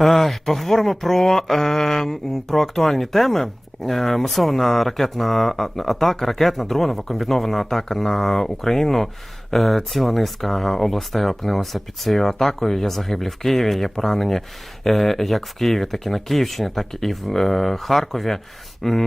Е, Поговоримо про, е, про актуальні теми. Е, Масована ракетна атака, ракетна, дронова, комбінована атака на Україну. Е, Ціла низка областей опинилася під цією атакою. Є загиблі в Києві, є поранені е, як в Києві, так і на Київщині, так і в Харкові.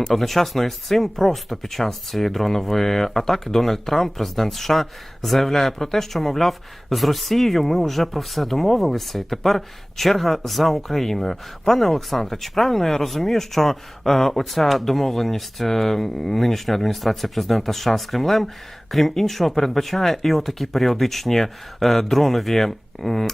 Одночасно із цим, просто під час цієї дронової атаки, Дональд Трамп, президент США, заявляє про те, що, мовляв, з Росією ми вже про все домовилися, і тепер черга за Україною. Пане Олександре, чи правильно я розумію, що е, оця домовленість е, нинішньої адміністрації президента США з Кремлем, крім іншого, передбачає і отакі періодичні е, дронові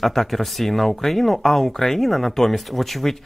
атаки Росії на Україну, а Україна натомість, вочевидь,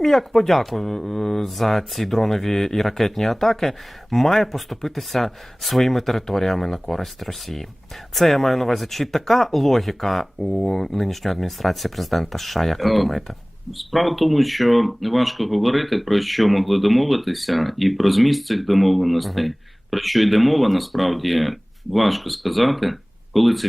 як подяку е, за ці дронові і ракетні атаки, має поступитися своїми територіями на користь Росії. Це я маю на увазі. Чи така логіка у нинішньої адміністрації президента США, як ви думаєте? Справа в тому, що важко говорити про що могли домовитися, і про зміст цих домовленостей, Мгм. про що йде мова, насправді важко сказати, коли це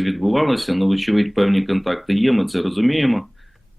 відбувалося. Ну, вочевидь, певні контакти є, ми це розуміємо.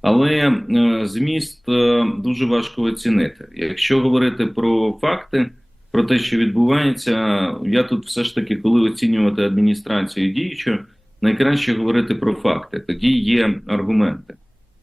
Але е, зміст е, дуже важко оцінити. Якщо говорити про факти, про те, що відбувається, я тут все ж таки, коли оцінювати адміністрацію діючу, найкраще говорити про факти. Тоді є аргументи.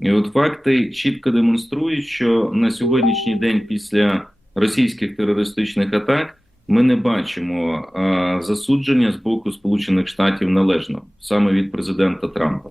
І от факти чітко демонструють, що на сьогоднішній день після російських терористичних атак ми не бачимо а, засудження з боку Сполучених Штатів належно саме від президента Трампа.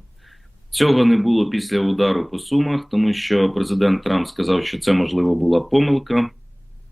Цього не було після удару по сумах, тому що президент Трамп сказав, що це можливо була помилка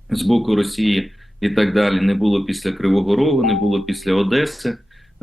з боку Росії і так далі. Не було після Кривого Рогу, не було після Одеси.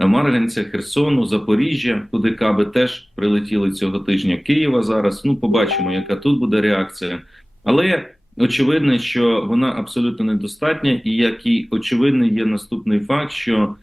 Марганця, Херсону, Запоріжжя, куди каби теж прилетіли цього тижня Києва зараз. Ну, побачимо, яка тут буде реакція. Але очевидно, що вона абсолютно недостатня, і як і очевидний є наступний факт, що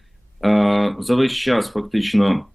е, за весь час фактично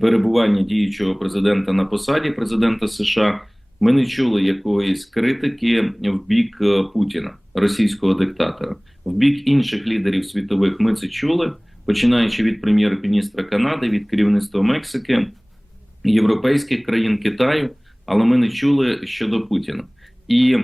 перебування діючого президента на посаді президента США ми не чули якоїсь критики в бік е, Путіна, російського диктатора, в бік інших лідерів світових. Ми це чули починаючи від прем'єр-міністра Канади, від керівництва Мексики, європейських країн Китаю, але ми не чули щодо Путіна. І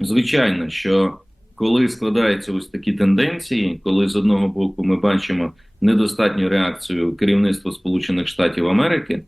звичайно, що коли складаються ось такі тенденції, коли з одного боку ми бачимо недостатню реакцію керівництва Сполучених Штатів Америки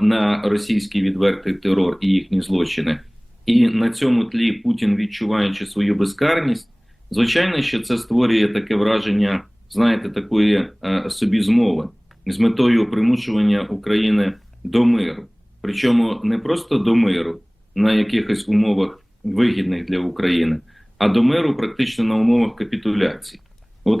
на російський відвертий терор і їхні злочини, і на цьому тлі Путін відчуваючи свою безкарність, звичайно, що це створює таке враження знаєте, такої е, собі змови з метою примушування України до миру. Причому не просто до миру на якихось умовах вигідних для України, а до миру практично на умовах капітуляції. От,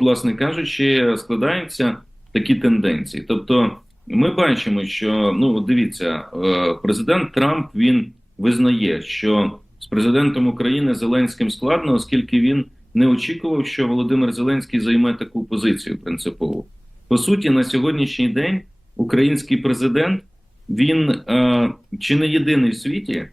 власне кажучи, складаються такі тенденції. Тобто, ми бачимо, що ну дивіться, е, президент Трамп він визнає, що з президентом України Зеленським складно, оскільки він не очікував, що Володимир Зеленський займе таку позицію принципову. По суті, на сьогоднішній день український президент він е, чи не єдиний в світі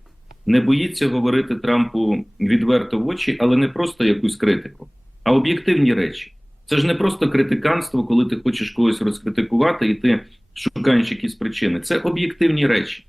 не боїться говорити Трампу відверто в очі, але не просто якусь критику, а об'єктивні речі. Це ж не просто критиканство, коли ти хочеш когось розкритикувати і ти шукаєш якісь причини. Це об'єктивні речі,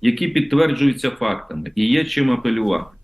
які підтверджуються фактами і є чим апелювати.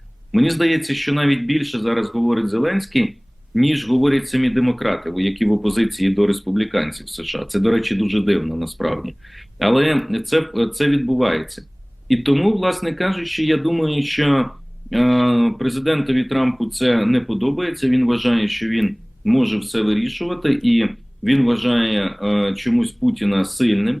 Мені здається, що навіть більше зараз говорить Зеленський, ніж говорять самі демократи, які в опозиції до республіканців США. Це, до речі, дуже дивно насправді. Але це, це відбувається. І тому, власне кажучи, я думаю, що е, президентові Трампу це не подобається. Він вважає, що він може все вирішувати, і він вважає е, чомусь Путіна сильним,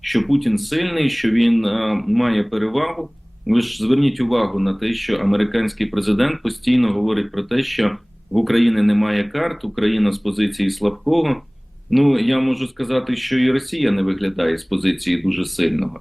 що Путін сильний, що він е, має перевагу. Ви ж зверніть увагу на те, що американський президент постійно говорить про те, що в Україні немає карт, Україна з позиції слабкого. Ну я можу сказати, що і Росія не виглядає з позиції дуже сильного.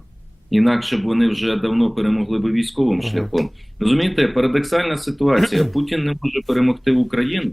Інакше б вони вже давно перемогли би військовим шляхом. Розумієте, парадоксальна ситуація. Путін не може перемогти Україну,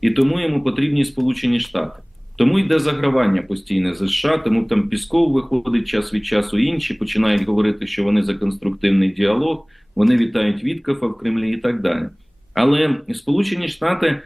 і тому йому потрібні Сполучені Штати. Тому йде загравання постійне з США, тому там Пісков виходить час від часу інші, починають говорити, що вони за конструктивний діалог, вони вітають Віткафа в Кремлі і так далі. Але Сполучені Штати е,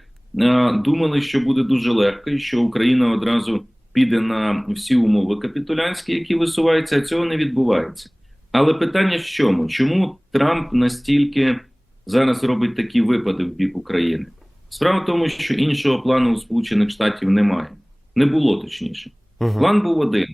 думали, що буде дуже легко, і що Україна одразу піде на всі умови капітулянські, які висуваються, а цього не відбувається. Але питання в чому? Чому Трамп настільки зараз робить такі випади в бік України? Справа в тому, що іншого плану у Сполучених Штатів немає. Не було точніше. Мгм. План був один: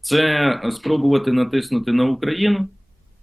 це спробувати натиснути на Україну,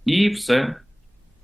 і все.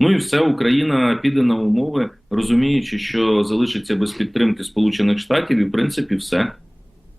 Ну і все, Україна піде на умови, розуміючи, що залишиться без підтримки Сполучених Штатів, і в принципі все.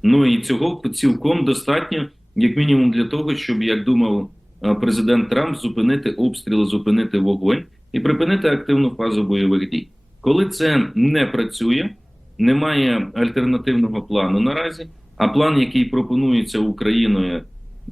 Ну і цього цілком достатньо, як мінімум, для того, щоб, як думав е, президент Трамп, зупинити обстріли, зупинити вогонь і припинити активну фазу бойових дій. Коли це не працює, немає альтернативного плану наразі. А план, який пропонується Україною,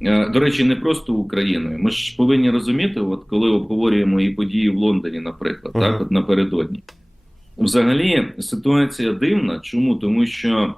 е, до речі, не просто Україною. Ми ж повинні розуміти, от коли обговорюємо і події в Лондоні, наприклад, Ага. так от напередодні. Взагалі ситуація дивна. Чому? Тому що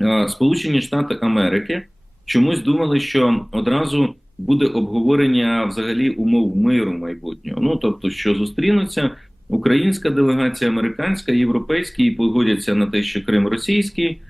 е, Сполучені Штати Америки чомусь думали, що одразу буде обговорення взагалі умов миру майбутнього. Ну тобто, що зустрінуться українська делегація, американська, європейська і погодяться на те, що Крим російський,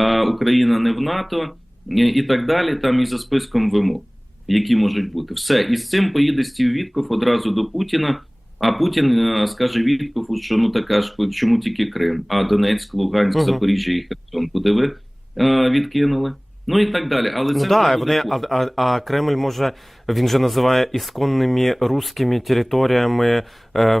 Україна не в НАТО і- і так далі. Там і за списком вимог, які можуть бути. Все і з цим поїде Стів Вітков одразу до Путіна. А Путін е, скаже Віткову, що ну така ж чому тільки Крим, а Донецьк, Луганськ, Мгм. Запоріжжя і Херсон, куди ви е, відкинули? Ну і так далі. Але Ну це да, вони, а, а, а Кремль може, він же називає ісконними руськими територіями е,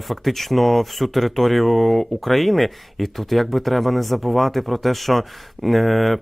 фактично всю територію України. І тут якби треба не забувати про те, що е,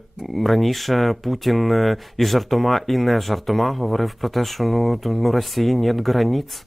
раніше Путін е, і жартома, і не жартома говорив про те, що ну, ну Росії нет границь.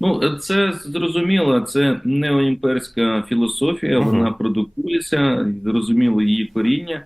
Ну, це зрозуміло, це неоімперська філософія, вона продукується, зрозуміло її коріння.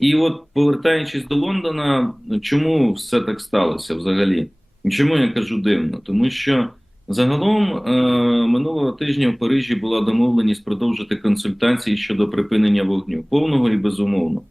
І от, повертаючись до Лондона, чому все так сталося взагалі? Чому я кажу дивно? Тому що загалом е, минулого тижня в Парижі була домовленість продовжити консультації щодо припинення вогню, повного і безумовно.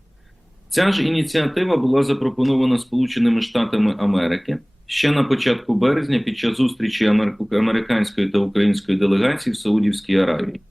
Ця ж ініціатива була запропонована Сполученими Штатами Америки ще на початку березня під час зустрічі америк- американської та української делегацій в Саудівській Аравії.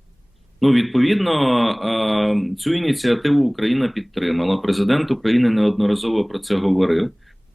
Ну, відповідно, цю ініціативу Україна підтримала. Президент України неодноразово про це говорив.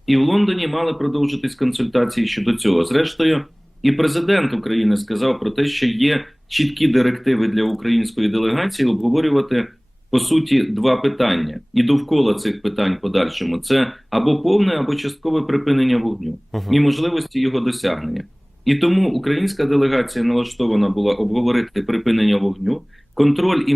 І в Лондоні мали продовжитись консультації щодо цього. Зрештою, і президент України сказав про те, що є чіткі директиви для української делегації обговорювати по суті два питання, і довкола цих питань подальшому це або повне, або часткове припинення вогню і можливості його досягнення. І тому українська делегація налаштована була обговорити припинення вогню, контроль і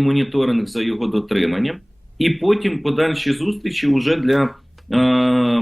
моніторинг за його дотриманням, і потім подальші зустрічі вже для е,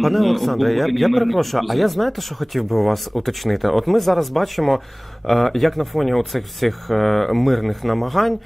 Пане е, Олександре, я, я перепрошую, а я знаєте, що хотів би у вас уточнити? От ми зараз бачимо, е, як на фоні оцих всіх мирних намагань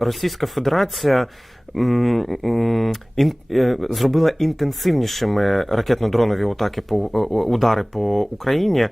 Російська Федерація ін, е, зробила інтенсивнішими ракетно-дронові атаки по е, удари по Україні,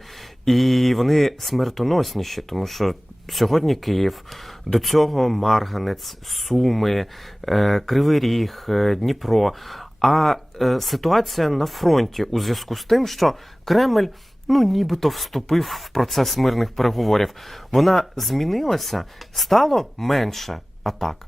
і вони смертоносніші, тому що сьогодні Київ, до цього Марганець, Суми, е, Кривий Ріг, е, Дніпро. А е, ситуація на фронті у зв'язку з тим, що Кремль ну нібито вступив в процес мирних переговорів. Вона змінилася, стало менше атак.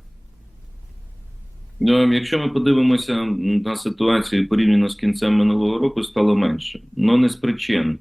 Е, Якщо ми подивимося на ситуацію порівняно з кінцем минулого року, стало менше. Но не з причин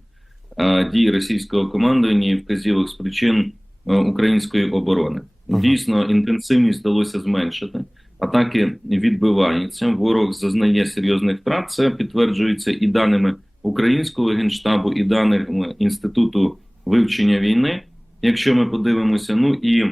дій російського командування і вказівок з причин е, української оборони. Дійсно, інтенсивність вдалося зменшити. Атаки відбиваються. Ворог зазнає серйозних втрат. Це підтверджується і даними українського генштабу, і даними інституту вивчення війни. Якщо ми подивимося, ну і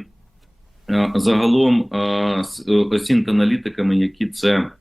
загалом е, е, осінт-аналітиками, які це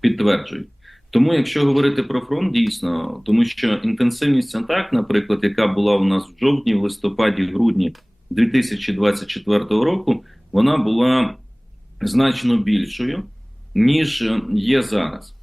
підтверджують. Тому, якщо говорити про фронт, дійсно, тому що інтенсивність атак, наприклад, яка була у нас в жовтні, в листопаді, грудні 2024 року, вона була значно більшою, ніж е, є зараз.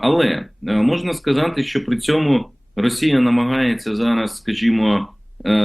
Але е, можна сказати, що при цьому Росія намагається зараз, скажімо, е,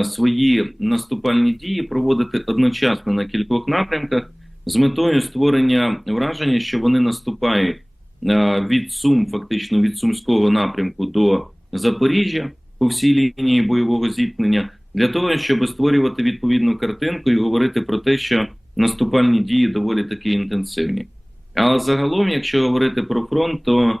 свої наступальні дії проводити одночасно на кількох напрямках з метою створення враження, що вони наступають е, від Сум, фактично від Сумського напрямку до Запоріжжя по всій лінії бойового зіткнення, для того, щоб створювати відповідну картинку і говорити про те, що наступальні дії доволі таки інтенсивні. Але загалом, якщо говорити про фронт, то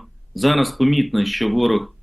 зараз помітно, що ворог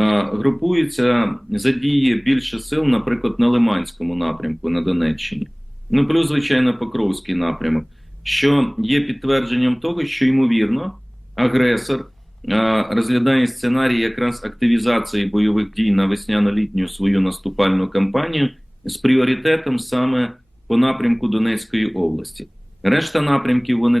групується задіє більше сил, наприклад, на Лиманському напрямку на Донеччині. Ну, плюс, звичайно, Покровський напрямок, що є підтвердженням того, що ймовірно агресор е, розглядає сценарій якраз активізації бойових дій на весняно-літню свою наступальну кампанію з пріоритетом саме по напрямку Донецької області. Решта напрямків вони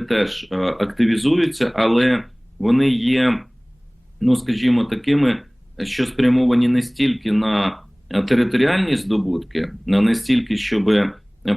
теж е, активізуються, але вони є, ну скажімо, такими, що спрямовані не стільки на територіальні здобутки, а не стільки, щоб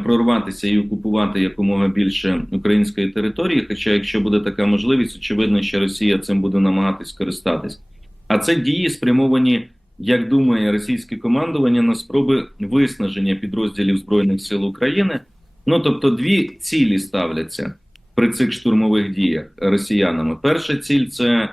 прорватися і окупувати якомога більше української території. Хоча, якщо буде така можливість, очевидно, що Росія цим буде намагатись користатись. А це дії спрямовані, як думає російське командування, на спроби виснаження підрозділів збройних сил України. Ну тобто, дві цілі ставляться при цих штурмових діях росіянами. Перша ціль це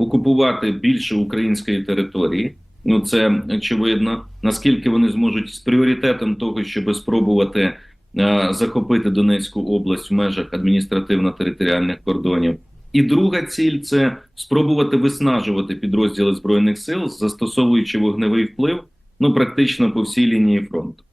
окупувати більше української території. Ну це очевидно. Наскільки вони зможуть з пріоритетом того, щоб спробувати е, захопити Донецьку область в межах адміністративно-територіальних кордонів. І друга ціль це спробувати виснажувати підрозділи збройних сил, застосовуючи вогневий вплив, ну практично по всій лінії фронту.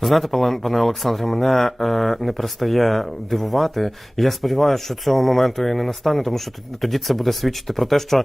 Знаєте, пане Олександре, мене е, не перестає дивувати. Я сподіваюся, що цього моменту і не настане, тому що тоді це буде свідчити про те, що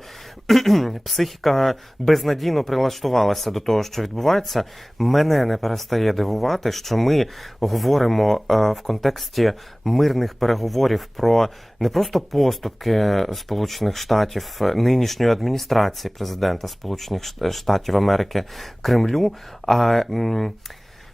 психіка безнадійно прилаштувалася до того, що відбувається. Мене не перестає дивувати, що ми говоримо е, в контексті мирних переговорів про не просто поступки Сполучених Штатів нинішньої адміністрації президента Сполучених Штатів Америки Кремлю. а м,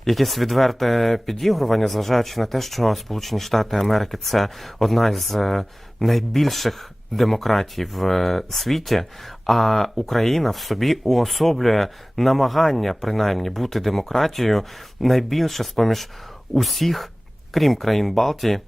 якесь відверте підігрування, зважаючи на те, що Сполучені Штати Америки це одна із е, найбільших демократій в е, світі, а Україна в собі уособлює намагання, принаймні, бути демократією найбільше з поміж усіх, крім країн Балтії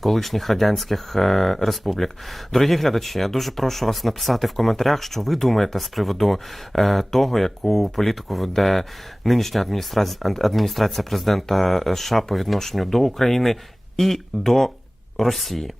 колишніх радянських е, республік. Дорогі глядачі, я дуже прошу вас написати в коментарях, що ви думаєте з приводу е, того, яку політику веде нинішня адміністрація адміністрація президента США по відношенню до України і до Росії.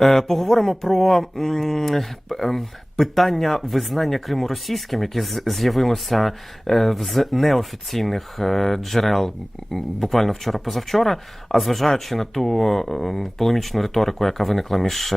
Е, поговоримо про ем, питання визнання Криму російським, яке з'явилося е, з неофіційних е, джерел буквально вчора-позавчора. А зважаючи на ту ем, полемічну риторику, яка виникла між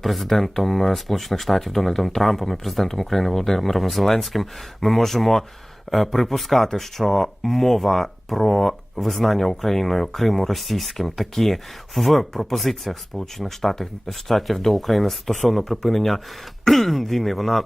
президентом Сполучених Штатів Дональдом Трампом і президентом України Володимиром Зеленським, ми можемо припускати, що мова про визнання Україною Криму російським такі в пропозиціях Сполучених Штатів Штатів до України стосовно припинення війни, вона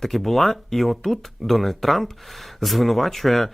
таки була. І отут Дональд Трамп звинувачує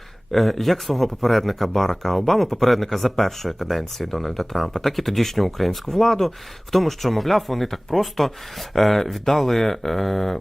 як свого попередника Барака Обами, попередника за першої каденції Дональда Трампа, так і тодішню українську владу, в тому, що, мовляв, вони так просто е, віддали е,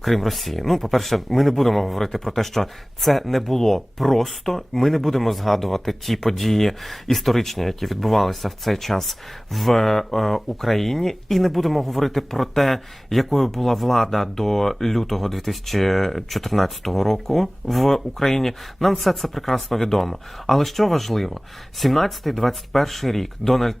Крим Росії. Ну, по-перше, ми не будемо говорити про те, що це не було просто. Ми не будемо згадувати ті події історичні, які відбувалися в цей час в Україні, і не будемо говорити про те, якою була влада до лютого 2014 року в Україні. Нам все це прекрасно відомо. Але що важливо, 17-21 рік Дональд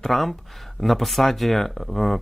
Трамп на посаді е,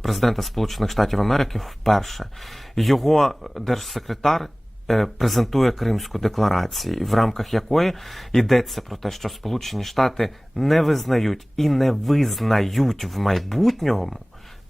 президента Сполучених Штатів Америки вперше його держсекретар. Е, презентує Кримську декларацію, в рамках якої йдеться про те, що Сполучені Штати не визнають і не визнають в майбутньому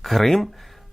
Крим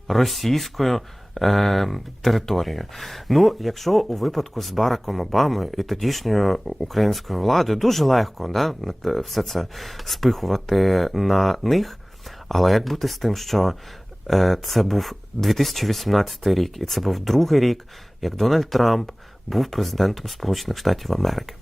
російською е, територію. Ну, якщо у випадку з Бараком Обамою і тодішньою українською владою дуже легко да, все це спихувати на них, але як бути з тим, що е, це був 2018 рік, і це був другий рік, як Дональд Трамп був президентом Сполучених Штатів Америки.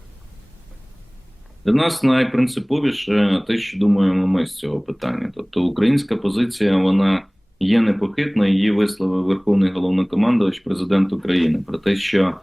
Для нас найпринциповіше те, що думаємо ми з цього питання. Тобто українська позиція, вона є непохитна. Її висловив Верховний головнокомандувач, президент України, про те, що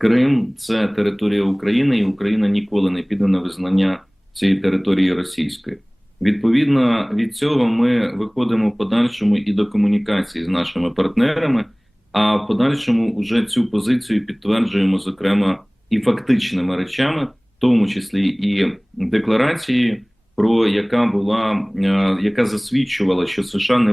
Крим це територія України, і Україна ніколи не піде на визнання цієї території російської. Відповідно від цього ми виходимо в подальшому і до комунікації з нашими партнерами. А в подальшому вже цю позицію підтверджуємо, зокрема, і фактичними речами, в тому числі і декларації про яка була е, яка засвідчувала, що США не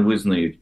визнають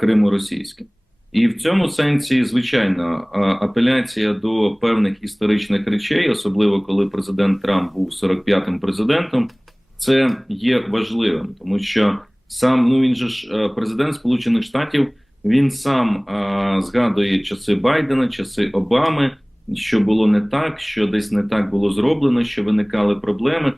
Криму російським. І в цьому сенсі, звичайно, апеляція до певних історичних речей, особливо коли президент Трамп був 45-м президентом, це є важливим, тому що сам ну він же ж е, президент Сполучених Штатів. Він сам а, згадує часи Байдена, часи Обами, що було не так, що десь не так було зроблено, що виникали проблеми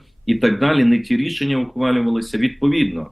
і так далі. Не ті рішення ухвалювалися відповідно.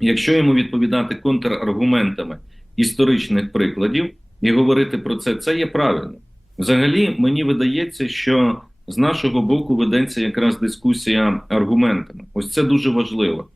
Якщо йому відповідати контраргументами історичних прикладів і говорити про це, це є правильно. Взагалі, мені видається, що з нашого боку ведеться якраз дискусія аргументами. Ось це дуже важливо.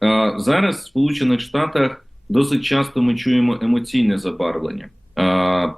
А, зараз в Сполучених Штатах досить часто ми чуємо емоційне забарвлення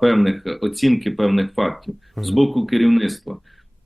певних оцінки певних фактів з боку керівництва.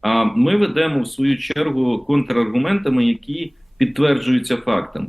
А ми ведемо в свою чергу контраргументами, які підтверджуються фактами.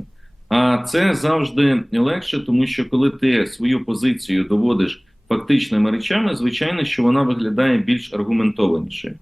А це завжди легше, тому що коли ти свою позицію доводиш фактичними речами, звичайно, що вона виглядає більш аргументованішою.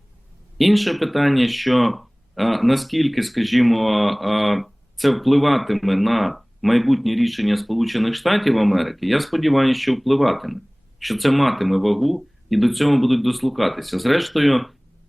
Інше питання, що а, наскільки, скажімо, а, це впливатиме на майбутні рішення Сполучених Штатів Америки, я сподіваюся, що впливатиме, що це матиме вагу і до цього будуть дослухатися. Зрештою,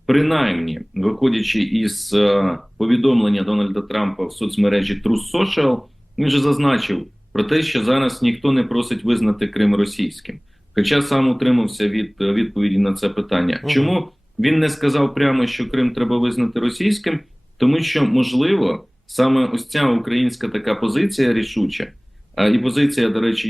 принаймні, виходячи із е, повідомлення Дональда Трампа в соцмережі Truth Social, він же зазначив про те, що зараз ніхто не просить визнати Крим російським. Хоча сам утримався від е, відповіді на це питання. Мгм. Чому він не сказав прямо, що Крим треба визнати російським? Тому що можливо саме ось ця українська така позиція рішуча, а, і позиція, до речі,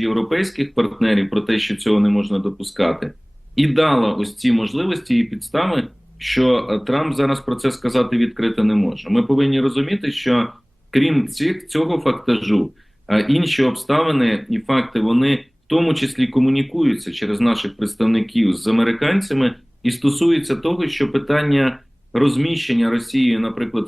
європейських партнерів про те, що цього не можна допускати, і дала ось ці можливості і підстави, що е, Трамп зараз про це сказати відкрито не може. Ми повинні розуміти, що крім цих цього фактажу, а, інші обставини і факти вони в тому числі комунікуються через наших представників з американцями, і стосуються того, що питання розміщення Росією, наприклад,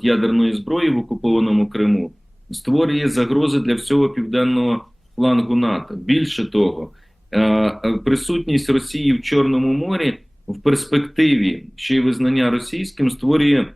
ядерної зброї в окупованому Криму створює загрози для всього південного флангу НАТО. Більше того, е, е, присутність Росії в Чорному морі в перспективі ще й визнання російським створює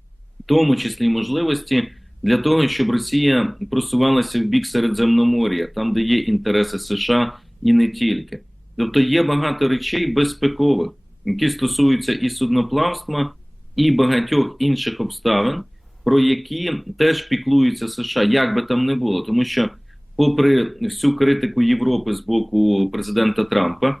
в тому числі можливості для того, щоб Росія просувалася в бік Середземномор'я, там, де є інтереси США і не тільки. Тобто є багато речей безпекових, які стосуються і судноплавства, і багатьох інших обставин, про які теж піклуються США, як би там не було, тому що, попри всю критику Європи з боку президента Трампа,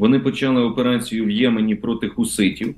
вони почали операцію в Ємені проти хуситів.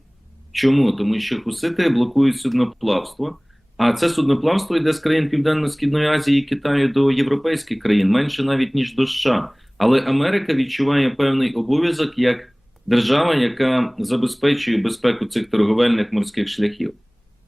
Чому? Тому що хусити блокують судноплавство. А це судноплавство йде з країн Південно-Східної Азії і Китаю до європейських країн, менше навіть ніж до США. Але Америка відчуває певний обов'язок як держава, яка забезпечує безпеку цих торговельних морських шляхів.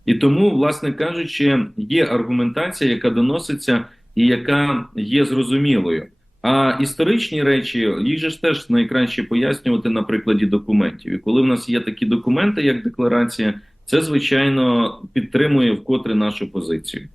І тому, власне кажучи, є аргументація, яка доноситься і яка є зрозумілою. А історичні речі їх же ж теж найкраще пояснювати на прикладі документів. І коли в нас є такі документи, як декларація, це звичайно підтримує вкотре нашу позицію.